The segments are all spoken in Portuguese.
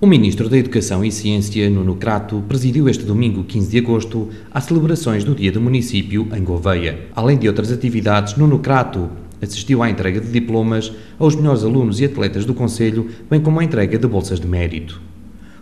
O Ministro da Educação e Ciência, Nuno Crato, presidiu este domingo, 15 de agosto, as celebrações do Dia do Município em Gouveia. Além de outras atividades, Nuno Crato assistiu à entrega de diplomas aos melhores alunos e atletas do Conselho, bem como à entrega de bolsas de mérito.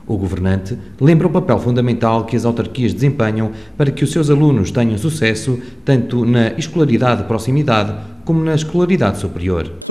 O governante lembra o papel fundamental que as autarquias desempenham para que os seus alunos tenham sucesso tanto na escolaridade de proximidade como na escolaridade superior.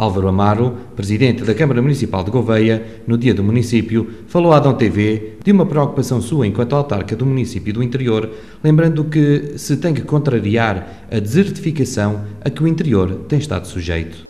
Álvaro Amaro, presidente da Câmara Municipal de Gouveia, no dia do município, falou à Dom TV de uma preocupação sua enquanto autarca do município do interior, lembrando que se tem que contrariar a desertificação a que o interior tem estado sujeito.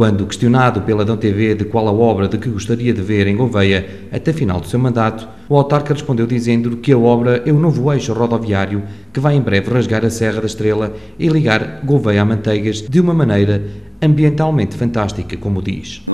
Quando questionado pela Dão TV de qual a obra de que gostaria de ver em Gouveia até final do seu mandato, o autarca respondeu dizendo que a obra é o novo eixo rodoviário que vai em breve rasgar a Serra da Estrela e ligar Gouveia a Manteigas de uma maneira ambientalmente fantástica, como diz.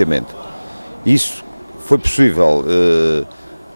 Internet ist für Psycho,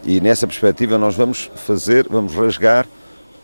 die Basic Strategie der Kunst, für sehr und sicher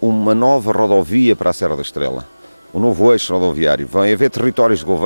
und man muss aber die Passion schlagen. Und wir wünschen, dass wir die Tüte auswählen.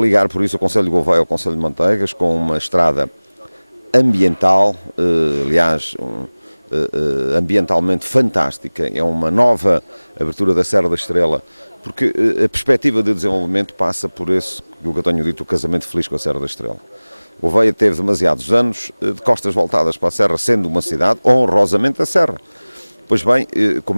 do that to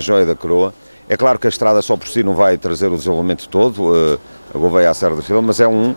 dell'Unione Europea, potrebbe essere sottostimata e servizio dell'Unione Europea, come esami,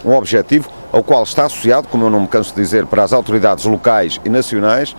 workshop, e questi aspetti non possono sempre essere trovati in pace, domesticati,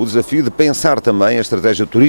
e se si pensa che la società si può